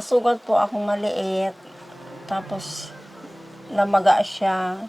Nasugat po akong maliit. Tapos, namaga siya.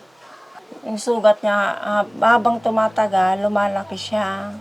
Yung sugat niya, ah, habang tumatagal, lumalaki siya.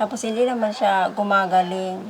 Tapos, hindi naman siya gumagaling.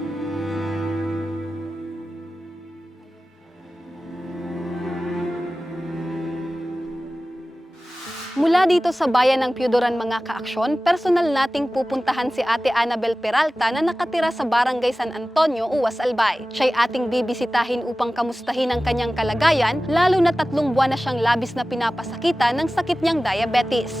Dito sa bayan ng Piudoran mga kaaksyon, personal nating pupuntahan si Ate Annabel Peralta na nakatira sa Barangay San Antonio, Uwas Albay. Siya'y ating bibisitahin upang kamustahin ang kanyang kalagayan, lalo na tatlong buwan na siyang labis na pinapasakita ng sakit niyang diabetes.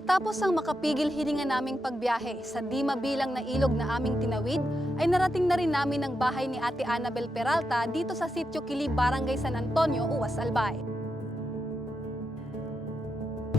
Matapos ang makapigil hininga naming pagbiyahe sa di mabilang na ilog na aming tinawid, ay narating na rin namin ang bahay ni Ate Annabel Peralta dito sa Sitio Kili, Barangay San Antonio, Uwas, Albay.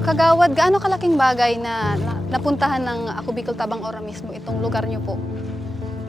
Kagawad, gaano kalaking bagay na, na napuntahan ng Ako Bicol Tabang Ora mismo itong lugar niyo po?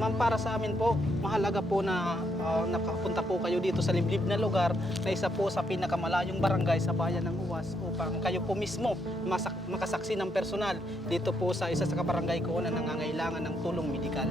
Ma'am, para sa amin po, mahalaga po na ah, nakapunta po kayo dito sa liblib na lugar na isa po sa pinakamalayong barangay sa bayan ng Uwas upang kayo po mismo masak- makasaksi ng personal dito po sa isa sa kabarangay ko na nangangailangan ng tulong medikal.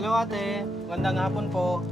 Hello ate, magandang hapon po.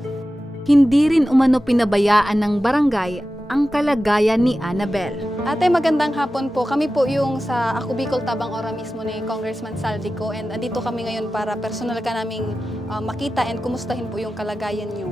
Hindi rin umano pinabayaan ng barangay ang kalagayan ni Annabel. Ate, magandang hapon po. Kami po yung sa Ako Bicol Tabang Ora mismo ni Congressman Saldico and andito kami ngayon para personal ka naming ah, makita and kumustahin po yung kalagayan niyo.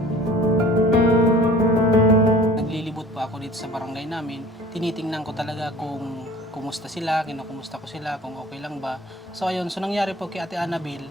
Naglilibot po ako dito sa barangay namin. Tinitingnan ko talaga kung kumusta sila, kinukumusta ko sila, kung okay lang ba. So ayun, so nangyari po kay Ate Annabel,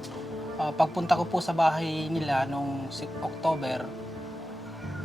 ah, pagpunta ko po sa bahay nila nung si- October,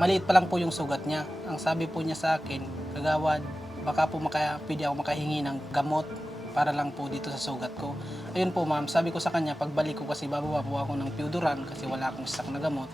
maliit pa lang po yung sugat niya. Ang sabi po niya sa akin, kagawad, baka po maka, ako makahingi ng gamot para lang po dito sa sugat ko. Ayun po ma'am, sabi ko sa kanya, pagbalik ko kasi bababa po ako ng Pioduran kasi wala akong stock na gamot.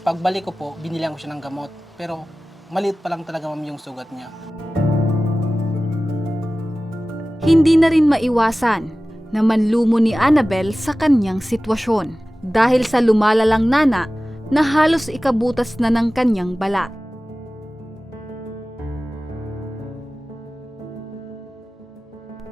Pagbalik ko po, binilihan ko siya ng gamot. Pero maliit pa lang talaga ma'am yung sugat niya. Hindi na rin maiwasan na manlumo ni Annabel sa kanyang sitwasyon dahil sa lumalalang nana na halos ikabutas na ng kanyang balat.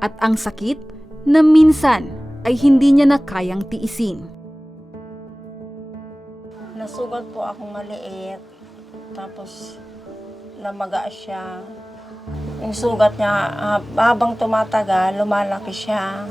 At ang sakit na minsan ay hindi niya na kayang tiisin. Nasugat po akong maliit. Tapos, namaga siya. Yung sugat niya, ah, habang tumatagal, lumalaki siya.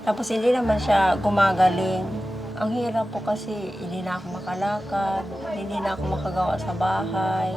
Tapos, hindi naman siya gumagaling. Ang hirap po kasi hindi na ako makalakad, hindi na ako makagawa sa bahay.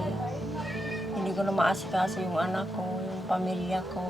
Hindi ko na maasikaso yung anak ko, yung pamilya ko.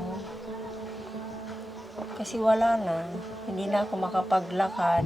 Kasi wala na. Hindi na ako makapaglakad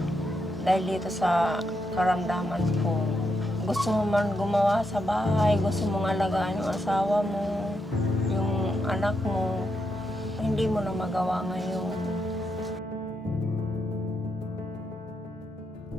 dahil dito sa karamdaman ko. Gusto mo man gumawa sa bahay, gusto mong alagaan yung asawa mo, yung anak mo, hindi mo na magawa ngayon.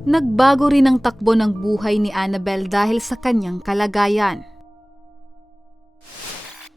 Nagbago rin ang takbo ng buhay ni Annabel dahil sa kanyang kalagayan.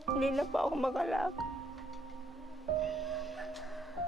Hindi na pa ako makalakad.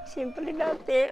Simple dati,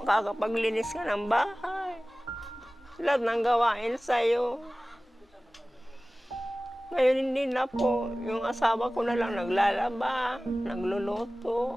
makakapaglinis ka ng bahay. Lahat ng gawain sa'yo. Ngayon hindi na po. Yung asawa ko na lang naglalaba, nagluluto.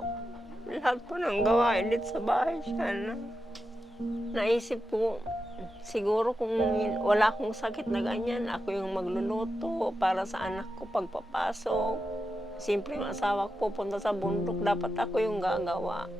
Lahat po ng gawain dito sa bahay siya na. Naisip ko, siguro kung wala akong sakit na ganyan, ako yung magluluto para sa anak ko pagpapasok. Siyempre yung asawa ko pupunta sa bundok, dapat ako yung gagawa.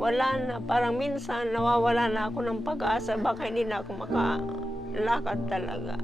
Wala na, parang minsan nawawala na ako ng pag-asa, baka hindi na ako makalakad talaga.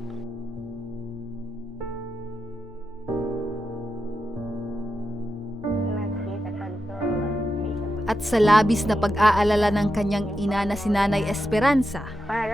At sa labis na pag-aalala ng kanyang ina na si Nanay Esperanza,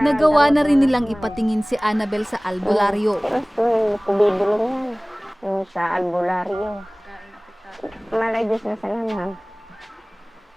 nagawa na rin nilang ipatingin si Annabel sa albularyo. Gusto yung bibili yan. Yung sa albularyo. Malay Diyos na sana, ma'am.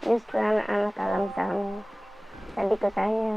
Diyos na anak alam sa amin. Sabi ko sa kanya,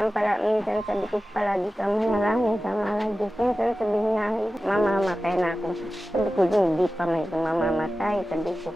ang pala, minsan sabi ko palagi ka manalangin sa malay Diyos. Minsan sabi niya, mamamatay na ako. Sabi ko, hindi pa may mamamatay. Sabi ko,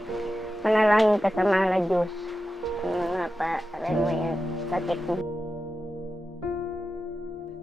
manalangin ka sa malay Diyos. Ano na pa, alam mo yan, sakit mo.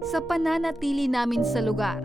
Sa pananatili namin sa lugar,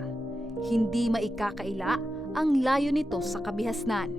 hindi maikakaila ang layo nito sa kabihasnan.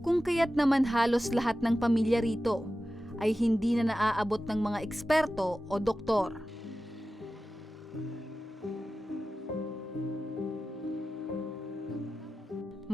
Kung kaya't naman halos lahat ng pamilya rito ay hindi na naaabot ng mga eksperto o doktor.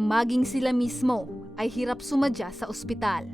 Maging sila mismo ay hirap sumadya sa ospital.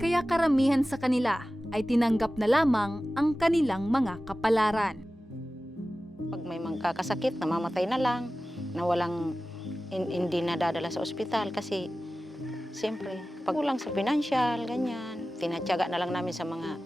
Kaya karamihan sa kanila ay tinanggap na lamang ang kanilang mga kapalaran. Pag may magkakasakit, namamatay na lang, na walang hin- hindi nadadala sa ospital kasi siyempre, pag kulang sa financial, ganyan, tinatyaga na lang namin sa mga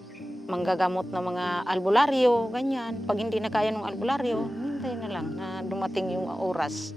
manggagamot na mga albularyo, ganyan. Pag hindi na kaya ng albularyo, hintay na lang na dumating yung oras.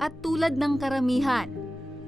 At tulad ng karamihan,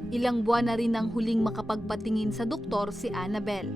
ilang buwan na rin ang huling makapagpatingin sa doktor si Annabel.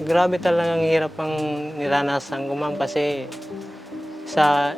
Grabe talagang hirap ang niranasan ko ma'am kasi sa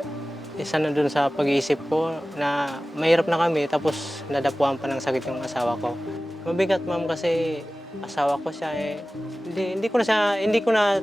isa na dun sa pag-iisip ko na mahirap na kami tapos nadapuan pa ng sakit yung asawa ko. Mabigat ma'am kasi asawa ko siya eh hindi, hindi ko na siya hindi ko na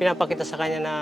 pinapakita sa kanya na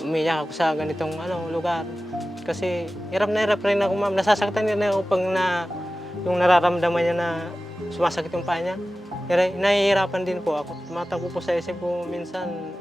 umiyak ako sa ganitong ano lugar. Kasi hirap na hirap rin ako ma'am. Nasasaktan rin ako pag na yung nararamdaman niya na sumasakit yung paa niya. Hira- Nahihirapan din po ako. Tumatakbo po sa isip ko minsan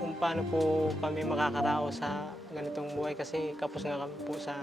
kung paano po kami makakarao sa ganitong buhay kasi kapos nga kami po sa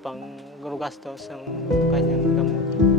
pang gastos ng kanyang gamot.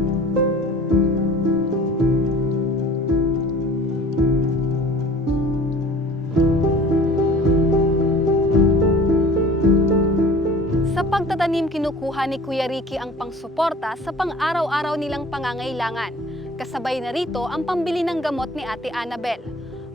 Pagtatanim kinukuha ni Kuya Ricky ang pangsuporta sa pang-araw-araw nilang pangangailangan. Kasabay na rito ang pambili ng gamot ni Ate Annabel.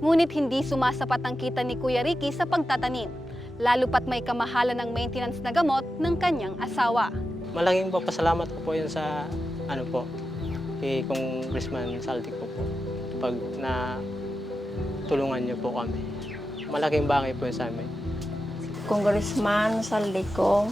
Ngunit hindi sumasapat ang kita ni Kuya Ricky sa pagtatanim, lalo pat may kamahalan ng maintenance na gamot ng kanyang asawa. Malaking papasalamat ko po yun sa ano po kay Congressman Saldi ko po pag na tulungan niyo po kami. Malaking bagay po yun sa amin. Congressman Saldico,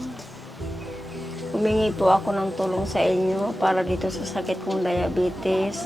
humingi po ako ng tulong sa inyo para dito sa sakit kong diabetes.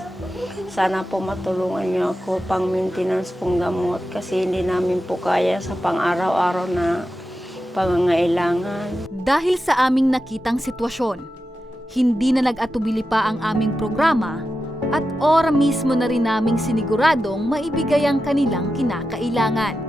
Sana po matulungan niyo ako pang maintenance pong gamot kasi hindi namin po kaya sa pang-araw-araw na pangangailangan. Dahil sa aming nakitang sitwasyon, hindi na nag-atubili pa ang aming programa at ora mismo na rin naming siniguradong maibigay ang kanilang kinakailangan.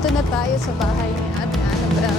Dito na tayo sa bahay ni Ate Annabel.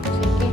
Sige.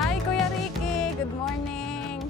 Hi, Kuya Ricky. Good morning.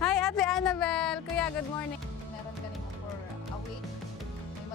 Hi, Ate Annabel. Kuya, good morning. Meron ka naman for a week.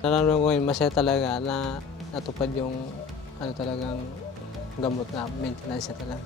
Nararamdaman ko yun, masaya talaga na natupad yung ano talagang gamot na maintenance talaga.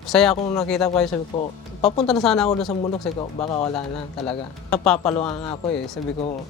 Masaya akong nakita ko kayo, sabi ko, papunta na sana ako doon sa bundok, sabi ko, baka wala na talaga. Napapaluhan ako eh, sabi ko,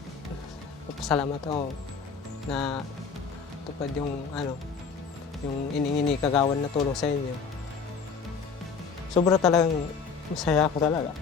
papasalamat ako na tupad yung ano, yung iningini kagawan na tulong sa inyo. Sobra talagang masaya ako talaga.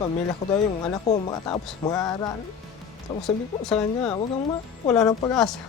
Pamilya ko daw yung anak ko makatapos mag-aaral. Tapos sabi ko sa kanya, huwag kang ma, wala nang pag-asa.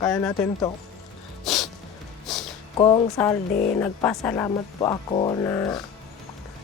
Kaya natin to. Kong Saldi, nagpasalamat po ako na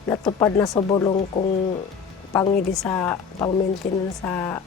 natupad na sa bulong kong pangili sa pang-maintenance sa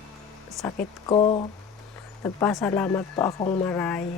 sakit ko. Nagpasalamat po akong maray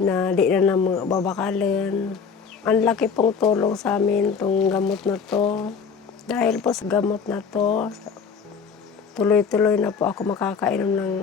na di na na babakalin. Ang laki pong tulong sa amin itong gamot na to. Dahil po sa gamot na to, tuloy-tuloy na po ako makakainom ng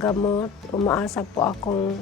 gamot. Umaasa po akong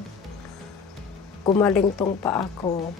gumaling tong pa ako.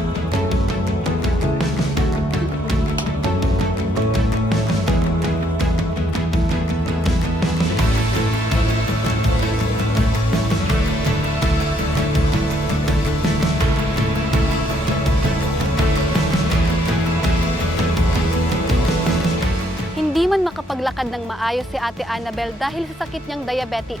Makapaglakad ng maayos si Ate Annabel dahil sa sakit niyang diabetes.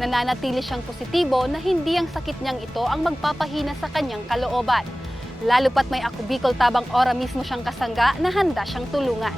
Nananatili siyang positibo na hindi ang sakit niyang ito ang magpapahina sa kanyang kalooban. Lalo pat may ako Bicol Tabang Ora mismo siyang kasangga na handa siyang tulungan.